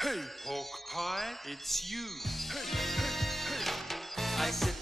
Hey, pork pie, it's you. Hey, I sit at home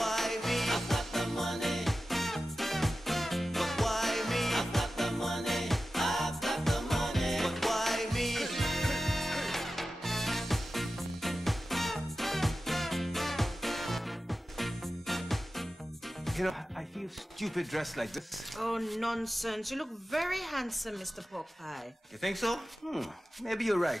You know, I feel stupid dressed like this. Oh, nonsense. You look very handsome, Mr. Pork Pie. You think so? Hmm, maybe you're right.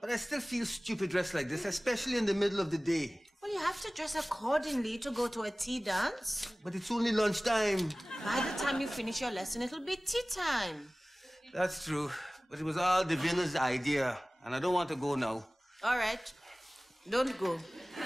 But I still feel stupid dressed like this, especially in the middle of the day. Well, you have to dress accordingly to go to a tea dance. But it's only lunchtime. By the time you finish your lesson, it'll be tea time. That's true. But it was all Davina's idea, and I don't want to go now. All right. Don't go.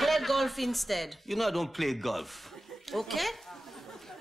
Play golf instead. You know I don't play golf. Okay?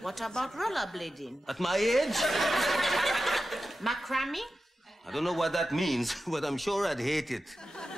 What about rollerblading? At my age, Macrame? I don't know what that means, but I'm sure I'd hate it.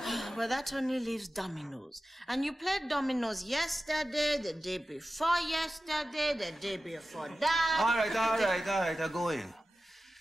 Oh, well, that only leaves dominoes. And you played dominoes yesterday, the day before yesterday, the day before that. All right, all right, all right, I'll go in.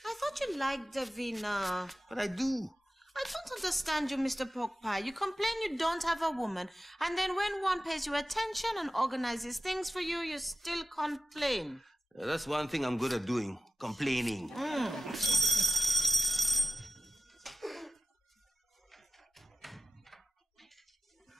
I thought you liked Davina. But I do. I don't understand you, Mr. Porkpie. You complain you don't have a woman, and then when one pays you attention and organizes things for you, you still complain. Uh, That's one thing I'm good at doing complaining.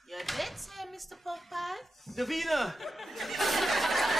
Your date's here, Mr. Pork Pie. Davina!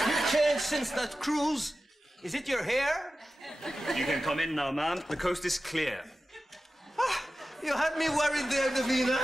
You've changed since that cruise. Is it your hair? You can come in now, ma'am. The coast is clear. You had me worried there, Davina.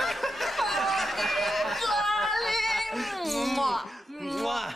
Mwah. Mwah.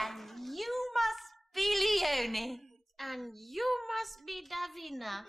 And you must be Leonie. And you must be Davina.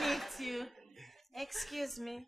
Me too. Excuse me.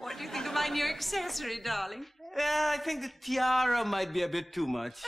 What do you think of my new accessory, darling? Yeah, I think the tiara might be a bit too much.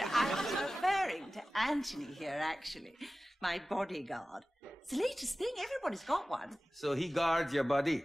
I was referring to Anthony here, actually. My bodyguard. It's the latest thing. Everybody's got one. So he guards your body.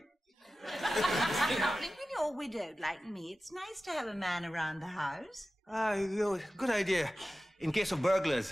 Darling, when you're widowed like me, it's nice to have a man around the house. Ah, you, good idea. In case of burglars.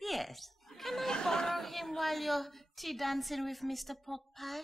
Yes. Can I borrow him while you're tea dancing with Mr. Pork Pie?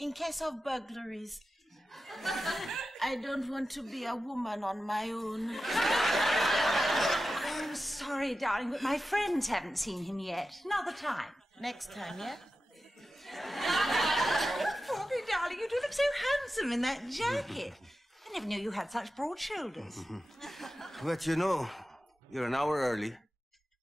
In case of burglaries. I don't want to be a woman on my own. I'm sorry, darling, but my friends haven't seen him yet. Another time. Next time, yeah? Poppy, darling, you do look so handsome in that jacket. I never knew you had such broad shoulders. But you know, you're an hour early.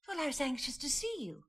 Well, I was anxious to see you.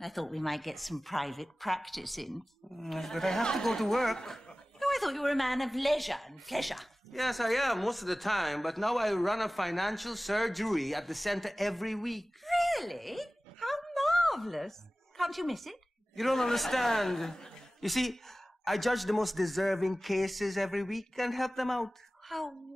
I thought we might get some private practice in. Mm, but I have to go to work. Oh, I thought you were a man of leisure and pleasure. Yes, I am most of the time, but now I run a financial surgery at the center every week. Really? How marvelous. Can't you miss it? You don't understand. You see, I judge the most deserving cases every week and help them out. How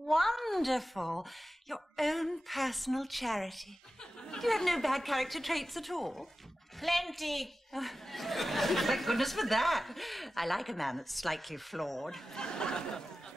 wonderful. Your own personal charity. You have no bad character traits at all. Plenty. Thank goodness for that. I like a man that's slightly flawed.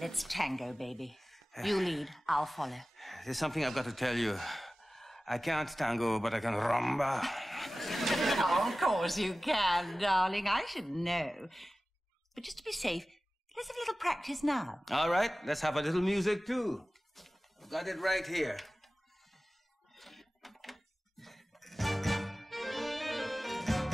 Let's tango, baby. You lead, I'll follow. There's something I've got to tell you. I can't tango, but I can rumba. Oh, of course you can, darling. I should know. But just to be safe, let's have a little practice now. All right, let's have a little music too. I've got it right here.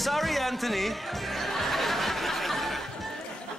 Sorry, Anthony.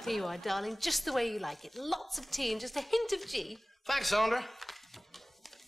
Here you are, darling, just the way you like it. Lots of tea and just a hint of G. Thanks, Sandra.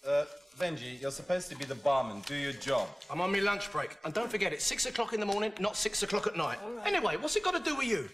Uh, Benji, you're supposed to be the barman. Do your job. I'm on my lunch break. And don't forget, it's six o'clock in the morning, not six o'clock at night. Anyway, what's it got to do with you?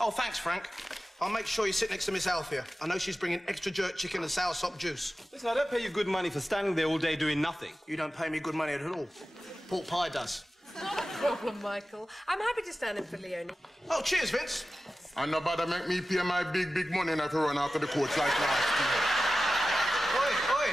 Oh, thanks, Frank. I'll make sure you sit next to Miss Althea. I know she's bringing extra jerk chicken and sour sop juice. Listen, I don't pay you good money for standing there all day doing nothing. You don't pay me good money at all. Pork pie does. Not a problem, Michael. I'm happy to stand in for Leonie. Oh, cheers, Vince. And nobody make me pay my big, big money and I have to run after the coach like last Oi, oi.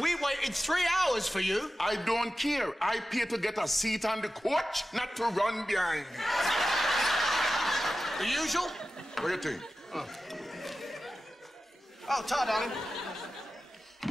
We waited three hours for you. I don't care. I pay to get a seat on the coach, not to run behind. The usual? What do you think? Oh, ta, darling.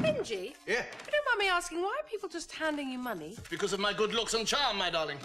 Benji? Yeah. You don't mind me asking, why are people just handing you money? Because of my good looks and charm, my darling.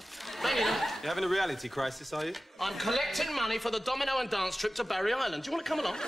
Thank you. You're having a reality crisis, are you? I'm collecting money for the domino and dance trip to Barry Island. Do you want to come along?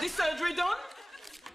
This surgery done?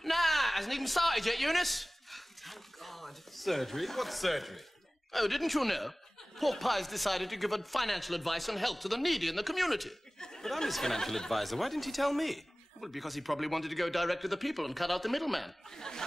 Nah, hasn't even started yet, Eunice. Oh, thank God. Surgery? What surgery? Oh, didn't you know? Porkpie's decided to give financial advice and help to the needy in the community. But I'm his financial advisor. Why didn't he tell me? Well, because he probably wanted to go direct to the people and cut out the middleman.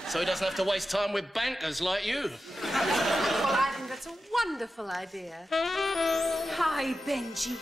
So he doesn't have to waste time with bankers like you. Well, I think that's a wonderful idea. Hi, Benji.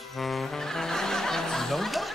Lola?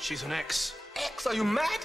She's an ex. Ex? are you mad?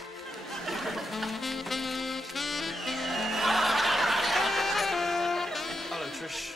Hello, Trish.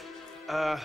Uh,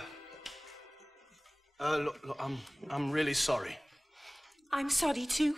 uh, look, look, I'm, I'm really sorry. I'm sorry too.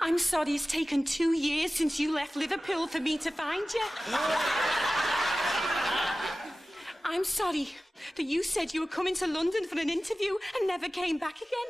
I'm sorry it's taken two years since you left Liverpool for me to find you. I'm sorry that you said you were coming to London for an interview and never came back again.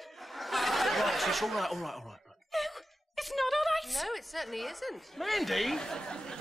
All right, Trish, all right, all right, all right. No, it's not all right. No, it certainly isn't. Mandy?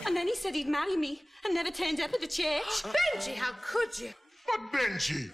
And then he said he'd marry me and never turned up at the church. Benji, how could you? But Benji,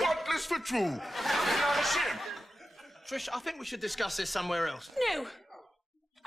what for true? You're not ashamed. Trish, I think we should discuss this somewhere else. No.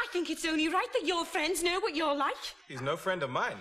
I think it's only right that your friends know what you're like. He's no friend of mine.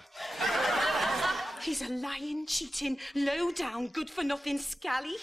He's a lying, cheating, low down, good for nothing scally.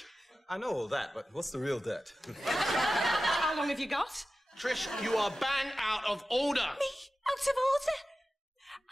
I know all that, but what's the real debt? How long have you got? Trish, you are bang out of order. Me? Out of order?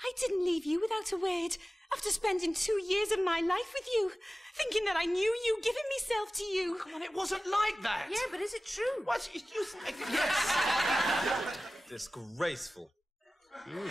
I didn't leave you without a word after spending two years of my life with you, thinking that I knew you, giving myself to you. Come on, it wasn't like that. Yeah, but is it true? What? You, you, yes. Disgraceful. Mm.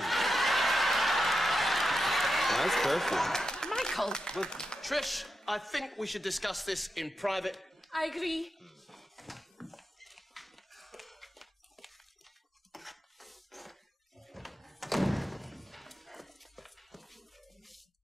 Nice perfume. Michael. Well, Trish, I think we should discuss this in private. I agree.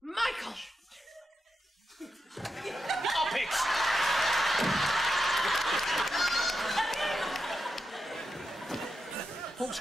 Michael! Opix!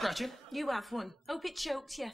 Pork scratching? You have one. Hope it choked you.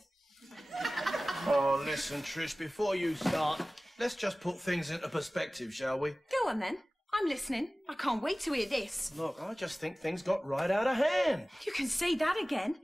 Oh, listen, Trish, before you start, let's just put things into perspective, shall we? Go on then. I'm listening. I can't wait to hear this. Look, I just think things got right out of hand. You can say that again.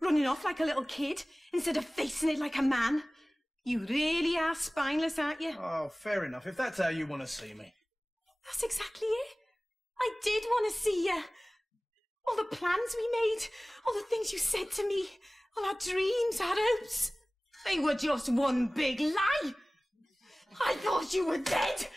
Running off like a little kid instead of facing it like a man. You really are spineless, aren't you? Oh, fair enough, if that's how you want to see me. That's exactly it. I did want to see you. All the plans we made, all the things you said to me, all our dreams, our hopes. They were just one big lie. I thought you were dead,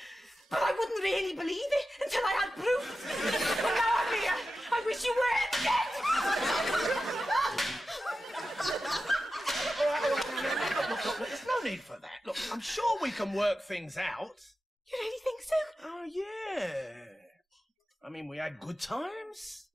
but I wouldn't really believe it until I had proof. and now I'm here. I wish you weren't dead. All right, all right, all right. Look, look, look, look, there's no need for that. Look, I'm sure we can work things out. You really think so? Oh, yeah. I mean, we had good times.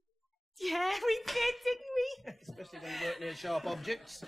Yeah, we did, didn't we? Especially when you weren't near sharp objects.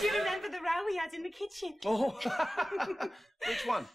Do you remember the row we had in the kitchen? Oh, which one?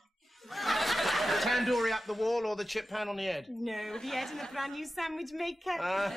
The tandoori up the wall or the chip pan on the head? No, the head and a brand new sandwich maker. Ah,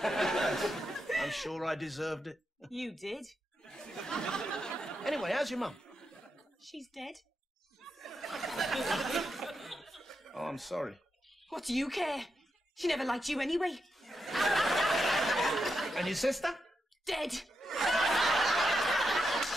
I'm sure I deserved it. you did. Anyway, how's your mum? She's dead. Oh, I'm sorry. What do you care? She never liked you anyway. And your sister? Dead.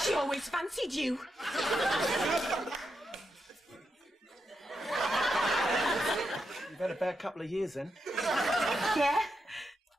She always fancied you. You've had a bad couple of years then. Yeah,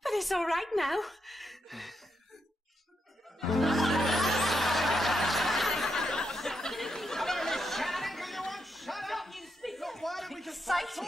but it's all right now.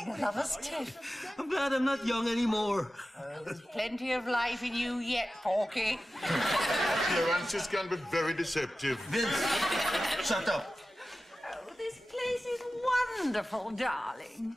Why don't we lovers tiff. I'm glad I'm not young anymore. Oh, there's plenty of life in you yet, Porky. Appearances can be very deceptive. Vince, shut up. Oh, this place is wonderful, darling.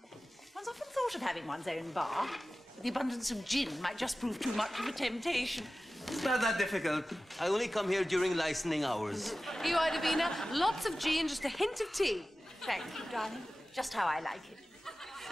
One's often thought of having one's own bar, but the abundance of gin might just prove too much of a temptation. It's not that difficult. I only come here during licensing hours. You are, Davina. Lots of gin, just a hint of tea. Thank you, darling. Just how I like it.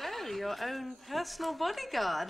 So, your own personal bodyguard.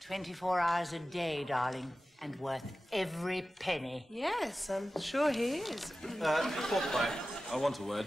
24 hours a day, darling, and worth every penny. Yes, I'm sure he is. Uh, Porkpie, I want a word.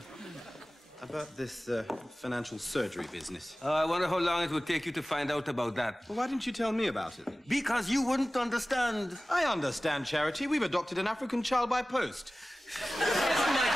About this uh, financial surgery business. Uh, I wonder how long it would take you to find out about that. Well, why didn't you tell me about it? Because you wouldn't understand. I understand, Charity. We've adopted an African child by post.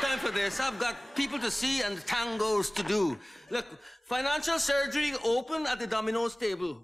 have time for this. I've got people to see and tangos to do. Look, financial surgery open at the Domino's table.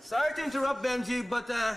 Sorry to interrupt, Benji, but uh,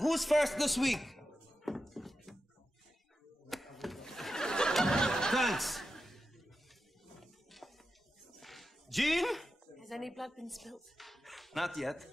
who's first this week? Thanks. Jean? Has any blood been spilt? Not yet.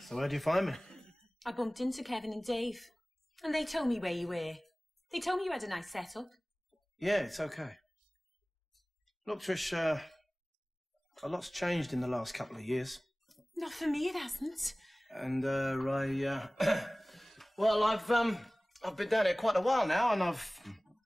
So where'd you find me? I bumped into Kevin and Dave, and they told me where you were. They told me you had a nice setup. Yeah, it's okay. Look, Trish, uh, a lot's changed in the last couple of years. Not for me, it hasn't. And, uh, I, uh, well, I've, um, I've been down here quite a while now, and I've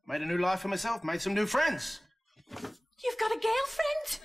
made a new life for myself, made some new friends. You've got a girlfriend?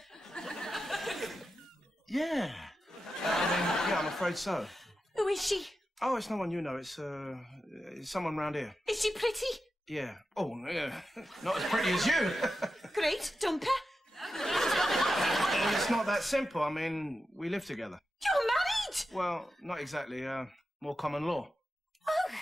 Yeah. I mean, yeah, I'm afraid so. Who is she? Oh, it's no one you know. It's, uh, it's someone round here. Is she pretty? Yeah. Oh, yeah. Not as pretty as you. Great. Dumper? It's not that simple. I mean, we live together. You're married? Well, not exactly. Uh, more common law. Oh,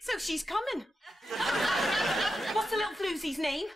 so she's coming. What's the little floozy's name?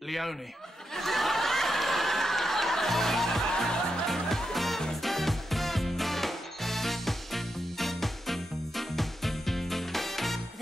Leonie.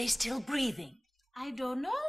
they still breathing? I don't know.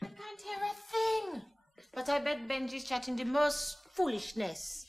I can't hear a thing. But I bet Benji's chatting the most foolishness.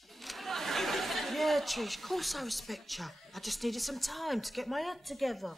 Yeah, Trish, of course I respect you. I just needed some time to get my head together.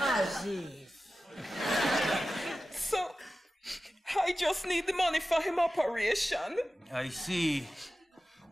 As if. So, I just need the money for him operation. I see.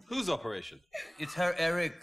Whose operation? It's her Eric.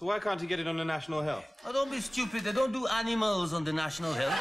So why can't he get it on the National Health? Oh, don't be stupid. They don't do animals on the National Health.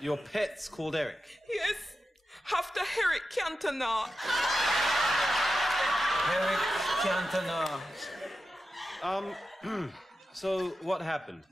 Your pet's called Eric. Yes, after Eric Cantona. Eric Cantona. Um, so what happened?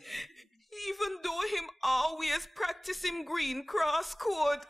Even though him always practice him green cross code.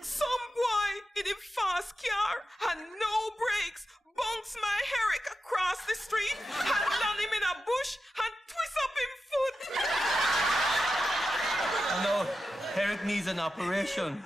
Some boy in a fast car and no brakes bounce my Eric across the street and land him in a bush and twist up him foot. Oh, no, Eric needs an operation.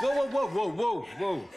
Whoa, whoa, whoa, whoa, whoa, whoa.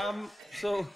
Um, so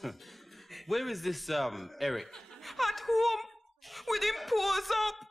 where is this um Eric? At home with him paws up.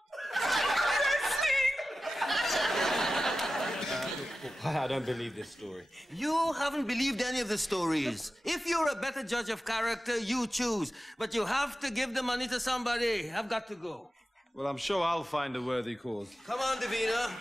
I don't believe this story. You haven't believed any of the stories. If you're a better judge of character, you choose. But you have to give the money to somebody. I've got to go. Well, I'm sure I'll find a worthy cause. Come on, Davina.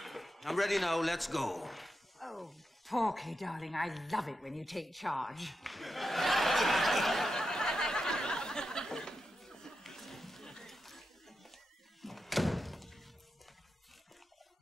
I'm ready now. Let's go. Oh, Porky, darling, I love it when you take charge.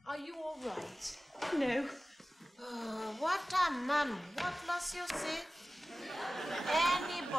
Are you all right? No. What a man. What must you see?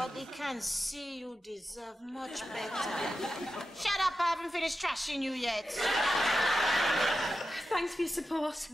Anybody can see you deserve much better. Shut up, I haven't finished trashing you yet. Thanks for your support.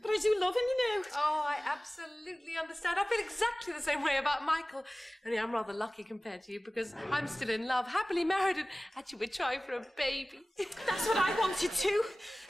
But I do love him, you know. Oh, I absolutely understand. I feel exactly the same way about Michael. Only I'm rather lucky compared to you because I'm still in love, happily married, and actually we're trying for a baby. That's what I wanted too.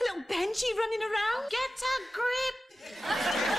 A little Benji running around. Get a grip.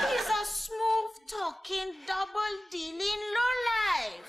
He's a smooth talking, double dealing lowlife.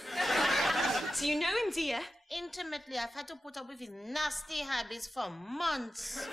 So you know him, dear? intimately. I've had to put up with his nasty habits for months.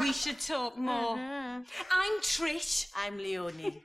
we should talk more. Mm-hmm. I'm Trish. I'm Leonie.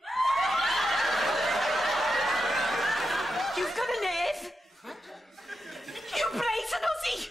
You've got a nerve. You blatant Aussie.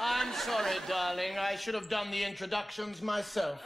I'm sorry, darling. I should have done the introductions myself.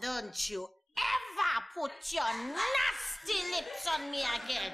Don't you ever your nasty lips on me again.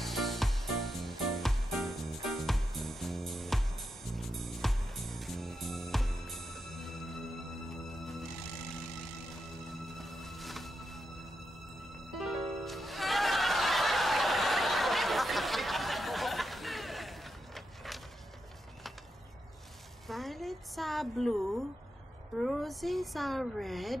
Roses are red.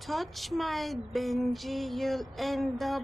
Touch my Benji, you'll end up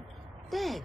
dead.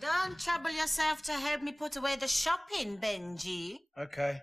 Don't trouble yourself to help me put away the shopping, Benji. Okay.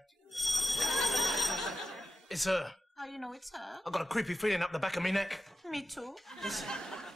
It's her. How you know it's her? I've got a creepy feeling up the back of my neck. Me too. Listen,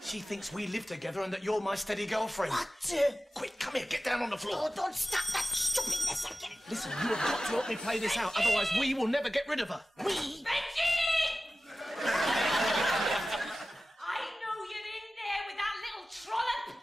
she thinks we live together and that you're my steady girlfriend. What? Quick, come here, get down on the floor. Oh, don't stop that stupidness again. Listen, you have got to help me play this out, otherwise we will never get rid of her. We? I know you're in there with that little trollop.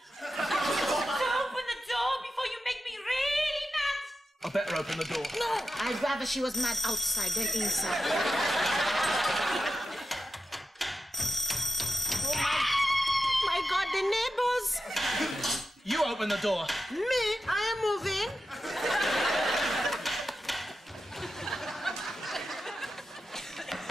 so open the door before you make me really mad. I better open the door. No, I'd rather she was mad outside than inside. oh my, my God, the neighbors. You open the door. Me, I am moving.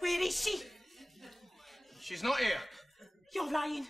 Where is she? She's not here. You're lying.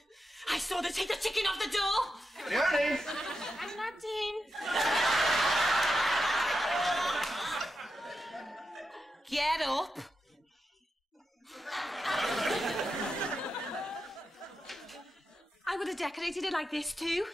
I saw her take the chicken off the door. Leonie! I'm not in. Get up. I would have decorated it like this too.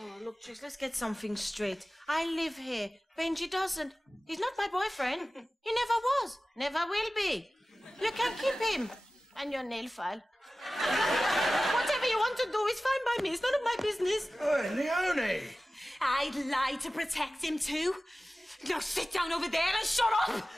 Oh, look, Trish, let's get something straight. I live here. Benji doesn't. He's not my boyfriend. He never was. Never will be. You can keep him. And your nail file. You want to do is fine by me. It's none of my business. Oi, Leonie! I'd lie to protect him too. Now sit down over there and shut up.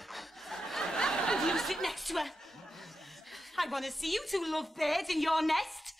and you sit next to her. I want to see you two lovebirds in your nest.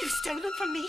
You've stolen from me.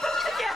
Both of you.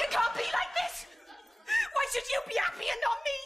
It can't be like this. Why should you be happy and not me?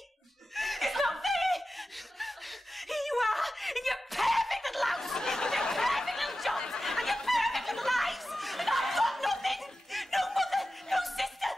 It's not fair. Here you are in your perfect little house, with your perfect little jobs, and your perfect little lives, and I've got nothing. No mother, no sister.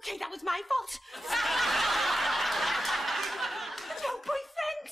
Okay, that was my fault. no boyfriend.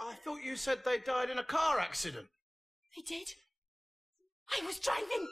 I thought you said they died in a car accident. They did. I was driving.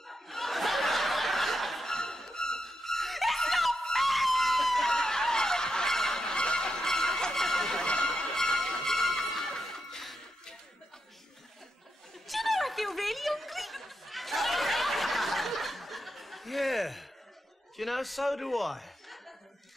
You know, so do I.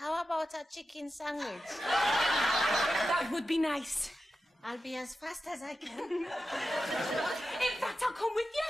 How about a chicken sandwich? That would be nice. I'll be as fast as I can. In fact, I'll come with you.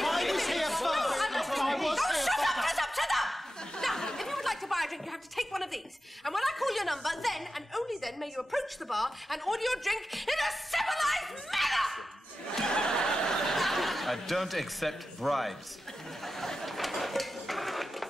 I was here first. I was Oh, shut up, first. shut up, shut up! Now, if you would like to buy a drink, you have to take one of these. And when I call your number, then and only then may you approach the bar and order your drink in a civilized manner! I don't accept bribes.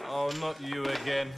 Oh, not you again.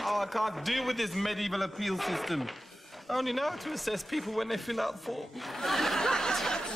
Oh, I can't deal with this medieval appeal system. I only know how to assess people when they fill out forms.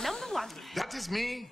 Number one. That is me.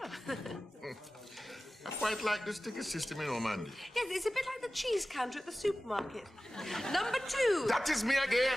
I quite like this ticket system, in know, Yes, it's a bit like the cheese counter at the supermarket. Number two. That is me again.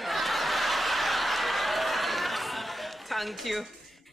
Thank you.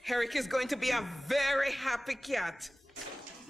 Eric is going to be a very happy cat.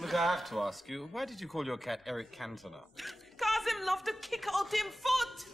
Look, I have to ask you, why did you call your cat Eric Cantona? Cause him love to kick out him foot.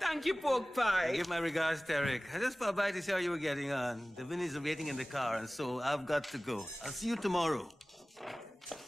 Thank you, Porkpie. Give my regards to Eric. I just popped by to see how you were getting on. The Vinnies are waiting in the car, and so I've got to go. I'll see you tomorrow.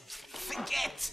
Forget.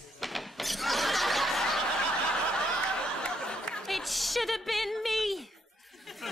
It should have been me.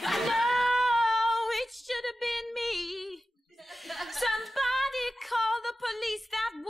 No,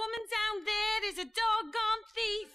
woman down there is a doggone thief.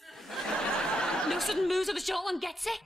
No sudden moves of the short one gets it.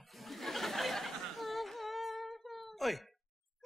Oi,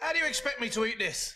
how do you expect me to eat this?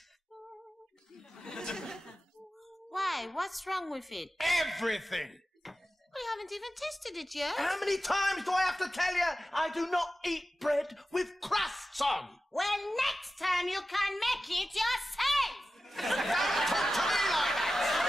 Why? What's wrong with it? Everything. We haven't even tested it yet. How many times do I have to tell you I do not eat bread with crusts on? Well, next time you can make it yourself. Don't talk to me like that.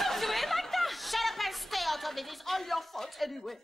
Talk to him like that. Shut up and stay out of it. It's all your fault anyway.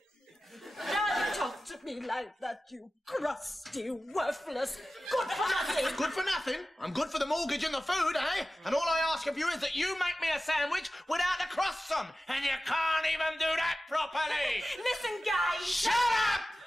Don't talk to me like that, you crusty, worthless, good for nothing. Good for nothing. I'm good for the mortgage and the food, eh? And all I ask of you is that you make me a sandwich without the crust on. And you can't even do that properly. Listen, guys. Shut up!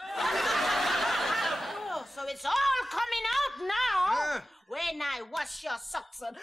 Oh, so it's all coming out now. When I wash your socks and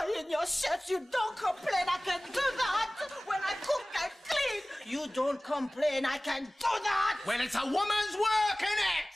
iron your shirts, you don't complain. I can do that. When I cook, I clean. You don't complain. I can do that. Well, it's a woman's work, innit?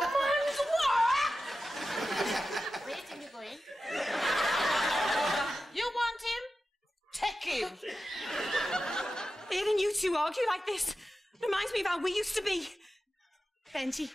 Woman's work. Where do you think you're going? You want him? Take him. Hearing you two argue like this reminds me of how we used to be. Benji,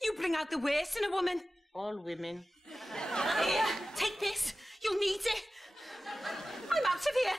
you bring out the worst in a woman. All women. Here, take this. You'll need it. I'm out of here.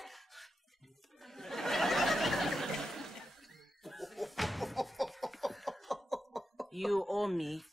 You owe me.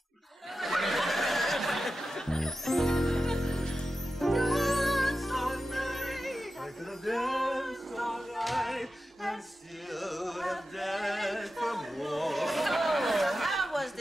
Oh, how was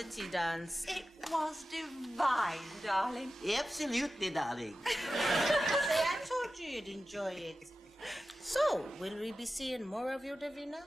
the tea dance? It was divine, darling. Absolutely, darling. Say, I told you you'd enjoy it. So, will we be seeing more of you, Davina?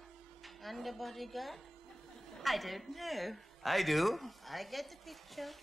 And the bodyguard? I don't know. I do. I get the picture.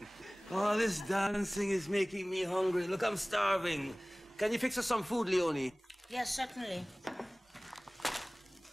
Oh, this dancing is making me hungry. Look, I'm starving. Can you fix us some food, Leonie? Yes, certainly.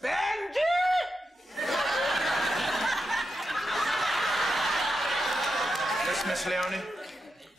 Benji! yes, Miss Leonie.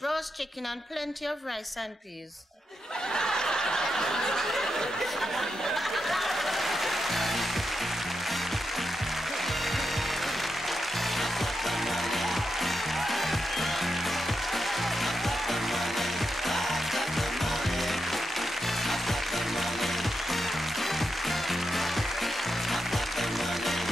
Roast chicken and plenty of rice and peas.